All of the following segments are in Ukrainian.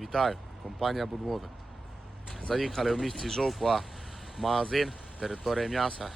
Вітаю, компанія Будмода. Заїхали в місті Жовква в магазин, територія м'яса.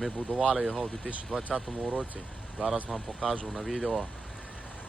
Ми будували його у 2020 році. Зараз вам покажу на відео.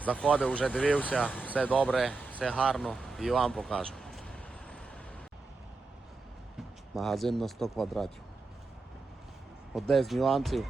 Заходив, вже дивився, все добре, все гарно і вам покажу. Магазин на 100 квадратів. Одне з нюансів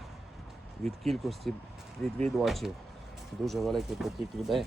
від кількості відвідувачів. Дуже великий потік людей.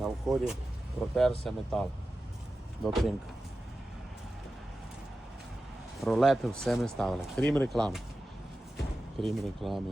На вході протерся метал до тринка. Ролети все ми ставили. Крім реклами. Крім реклами.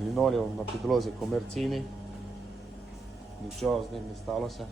Лінолеум на підлозі комерційний. Нічого з ним не сталося.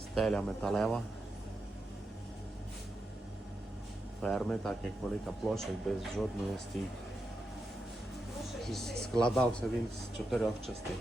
Стеля металева. Ферми, так як велика площа без жодної стійки. Складався він з чотирьох частин.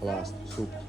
Класно, супер.